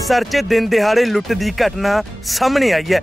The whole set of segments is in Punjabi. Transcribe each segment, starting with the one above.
ਅੰਮ੍ਰਿਤਸਰ 'ਚ ਦਿਨ ਦਿਹਾੜੇ ਲੁੱਟ ਦੀ ਘਟਨਾ ਸਾਹਮਣੇ ਆਈ ਹੈ,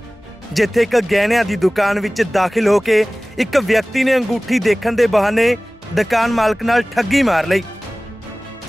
ਜਿੱਥੇ ਇੱਕ ਗਹਿਣਿਆਂ ਦੀ ਦੁਕਾਨ ਵਿੱਚ ਦਾਖਲ ਹੋ ਕੇ ਇੱਕ ਵਿਅਕਤੀ ਨੇ ਅੰਗੂਠੀ ਦੇਖਣ ਦੇ ਬਹਾਨੇ ਦੁਕਾਨ ਮਾਲਕ ਨਾਲ ਠੱਗੀ ਮਾਰ ਲਈ,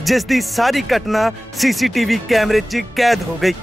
ਜਿਸ ਦੀ ਸਾਰੀ ਘਟਨਾ ਸੀਸੀਟੀਵੀ ਕੈਮਰੇ 'ਚ ਕੈਦ ਹੋ ਗਈ।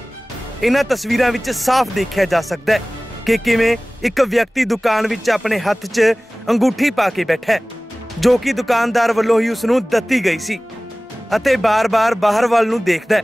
ਇਹਨਾਂ ਤਸਵੀਰਾਂ ਵਿੱਚ ਸਾਫ਼ ਦੇਖਿਆ ਜਾ ਸਕਦਾ ਹੈ ਕਿ ਕਿਵੇਂ ਇੱਕ ਵਿਅਕਤੀ ਦੁਕਾਨ ਵਿੱਚ ਆਪਣੇ ਹੱਥ 'ਚ ਅੰਗੂਠੀ ਪਾ ਕੇ ਬੈਠਾ ਹੈ, ਜੋ ਕਿ ਦੁਕਾਨਦਾਰ ਵੱਲੋਂ ਹੀ ਉਸ ਨੂੰ ਦਿੱਤੀ ਗਈ ਸੀ ਅਤੇ ਬਾਰ-ਬਾਰ ਬਾਹਰ ਵੱਲ ਨੂੰ ਦੇਖਦਾ ਹੈ।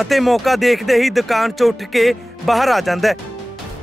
ਅਤੇ ਮੌਕਾ ਦੇਖਦੇ ਹੀ ਦੁਕਾਨ ਚ ਉੱਠ ਕੇ ਬਾਹਰ ਆ ਜਾਂਦਾ ਹੈ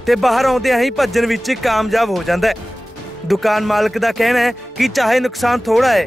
ਤੇ ਬਾਹਰ ਆਉਂਦਿਆਂ ਹੀ ਭੱਜਣ ਵਿੱਚ ਕਾਮਯਾਬ ਹੋ ਜਾਂਦਾ ਹੈ। ਦੁਕਾਨ ਮਾਲਕ ਦਾ ਕਹਿਣਾ ਹੈ ਕਿ ਚਾਹੇ ਨੁਕਸਾਨ ਥੋੜਾ ਹੈ,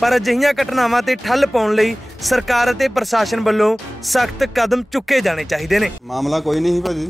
ਪਰ ਅਜਿਹੀਆਂ ਘਟਨਾਵਾਂ ਤੇ ਠੱਲ ਪਾਉਣ ਲਈ ਸਰਕਾਰ ਅਤੇ ਪ੍ਰਸ਼ਾਸਨ ਵੱਲੋਂ ਸਖਤ ਕਦਮ ਚੁੱਕੇ ਜਾਣੇ ਚਾਹੀਦੇ ਨੇ। ਮਾਮਲਾ ਕੋਈ ਨਹੀਂ ਭਾਜੀ।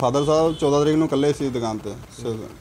ਫਾਦਰ ਸਾਹਿਬ 14 ਤਰੀਕ ਨੂੰ ਇਕੱਲੇ ਸੀ ਦੁਕਾਨ ਤੇ।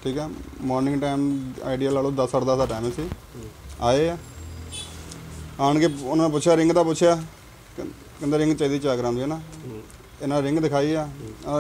ਠੀਕ ਹੈ ਮਾਰਨਿੰਗ ਟਾਈਮ ਆਈਡੀਆ ਲਾ ਲਓ 10 10 ਦਾ ਟਾਈਮ ਸੀ। ਆਏ ਆ। ਆਣ ਕੇ ਉਹਨਾਂ ਨੇ ਪੁੱਛਿਆ ਰਿੰਗ ਦਾ ਪੁੱਛਿਆ। ਕਹਿੰਦਾ ਰਿੰਗ ਚਾਹੀਦੀ 4 ਗ੍ਰਾਮ ਦੀ ਹੈ ਨਾ? ਇਹਨਾਂ ਰਿੰਗ ਦਿਖਾਈ ਆ।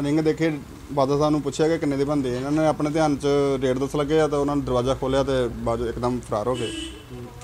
ਰਿੰਗ ਦੇਖੇ ਫਾਦਰ ਸਾਹਿਬ ਨੂੰ ਪੁੱਛਿਆ ਕਿ ਕਿੰਨੇ ਦੇ ਬੰਦੇ ਇਹਨਾਂ ਨੇ ਆਪਣੇ ਧਿਆਨ 'ਚ ਰੇਟ ਦੱਸ ਲੱਗੇ ਆ ਤਾਂ ਉਹਨਾਂ ਨੇ ਦਰਵਾਜ਼ਾ ਖੋਲ੍ਹਿਆ ਤੇ ਬਾਜੂ ਇੱਕਦਮ ਫਰਾਰ ਹੋ ਗਏ।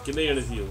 ਕਿੰਨੇ ਜਣੇ ਸੀ ਉਹ?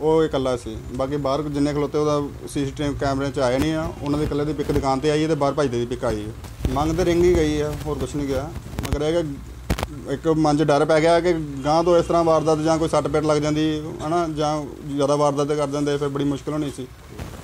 ਉਹ ਇਕੱਲਾ ਸੀ। ਬਾਕੀ ਬਾਹਰ ਜਿੰਨੇ ਖਲੋਤੇ ਉਹਦਾ ਸੀਸੀਟੀਵੀ ਕੈਮਰੇ 'ਚ ਆਏ ਨਹੀਂ ਆ। ਉਹਨਾਂ ਦੇ ਇਕੱਲੇ ਦੀ ਪਿਕ ਦੁਕਾਨ ਤੇ ਆਈ ਹੈ ਤੇ ਬਾਹਰ ਭੱਜਦੇ ਦੀ ਪਿਕ ਆਈ ਹੈ ਮੰਗ ਤੇ ਰਿੰਗ ਹੀ ਗਈ ਆ ਹੋਰ ਕੁਝ ਨਹੀਂ ਗਿਆ। ਮਗਰ ਇਹ ਕਿ ਇੱਕ ਮਨ 'ਚ ਡਰ ਪੈ ਗਿਆ ਕਿ ਗਾਂ ਤੋਂ ਇਸ ਤਰ੍ਹਾਂ ਵਾਰਦਾਤ ਜਾਂ ਕੋਈ ਸੱਟ ਪੇਟ ਲੱਗ ਜਾਂਦੀ ਹਨਾ ਜਾਂ ਜ਼ਿਆਦਾ ਵਾਰਦਾਤ ਕਰ ਦਿੰਦੇ ਫਿਰ ਬੜੀ ਮੁਸ਼ਕਲ ਹੋਣੀ ਸੀ।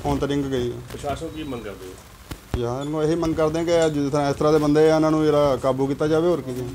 ਹੁਣ ਤਾਂ ਰਿੰਗ ਗਈ ਪ੍ਰਸ਼ਾਸਨ ਕੀ ਮੰਗ ਕਰਦੇ ਹੋ? ਯਾਰ ਇਹਨੂੰ ਇਹੀ ਮੰਗ ਕਰਦੇ ਕਿ ਜਿਸ ਤਰ੍ਹਾਂ ਇਸ ਤਰ੍ਹਾਂ ਦੇ ਬੰਦੇ ਆ ਇਹਨਾਂ ਨੂੰ ਜਿਹੜਾ ਕਾਬੂ ਕੀਤਾ ਜਾਵੇ ਹੋਰ ਕੀ ਹੈ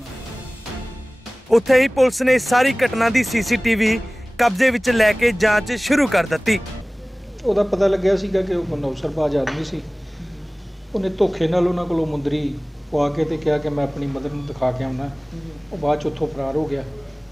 ਉੱਥੇ ਹੀ ਪੁਲਿਸ ਨੇ ਸਾਰੀ ਘਟਨਾ ਦੀ ਸੀਸੀਟੀਵੀ ਕਬਜ਼ੇ ਵਿੱਚ ਲੈ ਕੇ ਜਾਂਚ ਸ਼ੁਰੂ ਕਰ ਦਿੱਤੀ। ਉਹਦਾ ਪਤਾ ਲੱਗਿਆ ਸੀਗਾ ਕਿ ਉਹ ਨੌਸਰਬਾਜ਼ ਆਦਮੀ ਸੀ। ਉਹਨੇ ਧੋਖੇ ਨਾਲ ਉਹਨਾਂ ਕੋਲੋਂ ਮੁੰਦਰੀ ਪਵਾ ਕੇ ਤੇ ਕਿਹਾ ਕਿ ਮੈਂ ਆਪਣੀ ਮਦਰ ਨੂੰ ਦਿਖਾ ਕੇ ਆਉਣਾ। ਉਹ ਬਾਅਦ ਚ ਉੱਥੋਂ ਫਰਾਰ ਹੋ ਗਿਆ।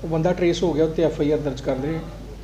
ਉਹ ਬੰਦਾ ਟਰੇਸ ਹੋ ਗਿਆ ਉੱਤੇ ਐਫ ਆਈ ਆਰ ਦਰਜ ਕਰ ਰਹੇ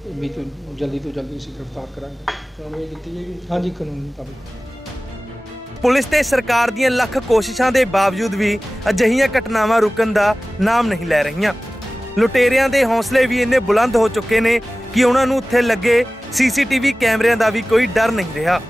ਵੀ ਤੋਂ ਜਲਦੀ ਤੋਂ ਜਲਦੀ ਅਸੀਂ ਗ੍ਰਿਫਤਾਰ ਕਰਾਂਗੇ। ਕਾਰਵਾਈ ਕੀਤੀ ਜਾਏਗੀ? ਹਾਂਜੀ ਕਾਨੂੰਨ ਮੁਤਾਬਿਕ। ਪੁਲਿਸ ਤੇ ਸਰਕਾਰ ਦੀਆਂ ਲੱਖ ਕੋਸ਼ਿਸ਼ਾਂ ਦੇ ਬਾਵਜੂਦ ਵੀ ਅਜਿਹੀਆਂ ਘਟਨਾਵਾਂ ਰੁਕਣ ਦਾ ਨਾਮ ਨਹੀਂ ਲੈ ਰਹੀਆਂ। ਲੁਟੇਰਿਆਂ ਦੇ ਹੌਸਲੇ ਵੀ ਇੰਨੇ ਬੁਲੰਦ ਹੋ ਚੁੱਕੇ ਨੇ ਕਿ ਉਹਨਾਂ ਨੂੰ ਉੱਥੇ ਲੱਗੇ ਸੀਸੀਟੀਵੀ ਕੈਮਰਿਆਂ ਦਾ ਵੀ ਕੋਈ ਡਰ ਨਹੀਂ ਰਿਹਾ।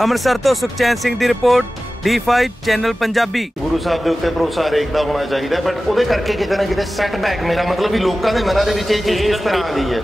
ਅੰਮ੍ਰਿਤਸਰ ਤੋਂ ਸੁਖਚੈਨ ਸਿੰਘ ਦੀ report D5 channel Punjabi. Guru Sahib ਦੇ ਉੱਤੇ ਭਰੋਸਾ ਹਰੇਕ ਦਾ ਹੋਣਾ ਚਾਹੀਦਾ ਬਟ ਉਹਦੇ ਕਰਕੇ ਕਿਤੇ ਨਾ ਕਿਤੇ ਸੈਟਬੈਕ ਮੇਰਾ ਮਤਲਬ ਵੀ ਲੋਕਾਂ ਦੇ ਮਨਾਂ ਦੇ ਵਿੱਚ ਇਹ ਚੀਜ਼ ਕਿਸ ਤਰ੍ਹਾਂ ਆ ਗਈ ਹੈ?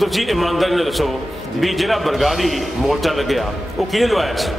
ਤੁਸੀਂ ਇਮਾਨਦਾਰੀ ਨਾਲ ਦੱਸੋ ਵੀ ਜਿਹੜਾ ਬਰਗਾੜੀ ਮੋਰਚਾ ਲੱਗਿਆ ਉਹ ਕਿਹਨੇ ਲਵਾਇਆ ਸੀ?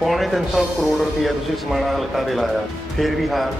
ਪੌਣੇ 300 ਕਰੋੜ ਰੁਪਏ ਤੁਸੀਂ ਸਮਾਣਾ ਹਲਕਾ ਦੇ ਲਾਇਆ ਫਿਰ ਵੀ ਹਾਰ।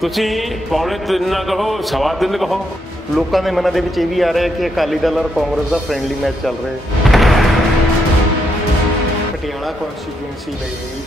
ਤੁਸੀਂ ਪੌਣੇ ਤਿੰਨ ਨਾ ਕਹੋ ਸਵਾ ਤਿੰਨ ਕਹੋ। ਲੋਕਾਂ ਦੇ ਮਨਾਂ ਦੇ ਵਿੱਚ ਇਹ ਵੀ ਆ ਰਿਹਾ ਕਿ ਅਕਾਲੀ ਦਲ ਔਰ ਕਾਂਗਰਸ ਦਾ ਫ੍ਰੈਂਡਲੀ ਮੈਚ ਚੱਲ ਰਿਹਾ ਹੈ। ਪਟਿਆਲਾ ਕਨਸਟੀਟਿਊਂਸੀ ਲਈ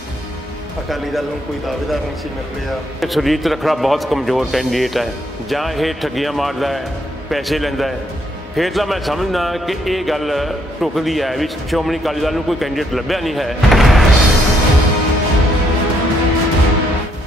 ਅਕਾਲੀ ਦਲ ਨੂੰ ਕੋਈ ਦਾਅਵੇਦਾਰ ਨਹੀਂ ਸੀ ਮਿਲ ਰਿਹਾ। ਸੁਰਜੀਤ ਰੱਖੜਾ ਬਹੁਤ ਕਮਜ਼ੋਰ ਕੈਂਡੀਡੇਟ ਹੈ। ਜਾਂ ਇਹ ਠੱਗੀਆਂ ਮਾਰਦਾ ਹੈ ਪੈਸੇ ਲੈਂਦਾ ਹੈ। ਫਿਰ ਤਾਂ ਮੈਂ ਸਮਝਦਾ ਕਿ ਇਹ ਗੱਲ ਟੁਕਦੀ ਹੈ ਵੀ ਸ਼੍ਰੋਮਣੀ ਅਕਾਲੀ ਦਲ ਨੂੰ ਕੋਈ ਕੈਂਡੀਡੇਟ ਲੱਭਿਆ ਨਹੀਂ ਹੈ।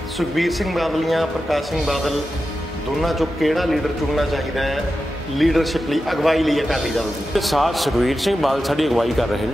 ਸੁਖਬੀਰ ਸਿੰਘ ਬਾਦਲ ਜਾਂ ਪ੍ਰਕਾਸ਼ ਸਿੰਘ ਬਾਦਲ ਦੋਨਾਂ ਚੋਂ ਕਿਹੜਾ ਲੀਡਰ ਚੁਣਨਾ ਚਾਹੀਦਾ ਹੈ? ਲੀਡਰਸ਼ਿਪ ਲਈ ਅਗਵਾਈ ਲਈ ਅਕਾਲੀ ਦਲ ਦੀ। ਸਾਥ ਸੁਖਵੀਰ ਸਿੰਘ ਬਾਦਲ ਸਾਡੀ ਅਗਵਾਈ ਕਰ ਰਹੇ ਨੇ।